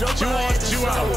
Two on, two out.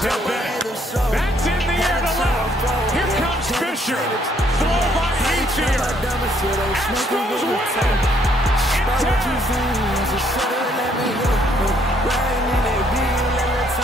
Tell Bennett. That's in the air to left. Here comes Fisher. Throw by Ethier. Astros win it.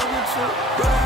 In 10.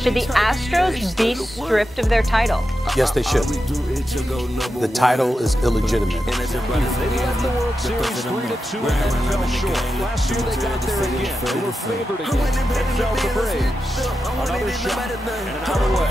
Should the Astros be stripped of their title? Yes, they should. The title is illegitimate. They left the World Series 3 to 2 and then fell short. Last year they got there again. They were favored again and fell to the Braves. Another shot and another way.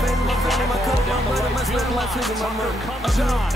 Down the right field line. Tucker comes on. Kyle the job.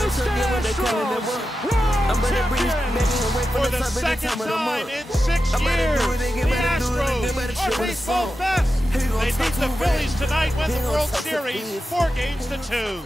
Houston Astros world champions for the second time in six years. The Astros are baseball's best. They beat the Phillies tonight, win the World Series, four games to two.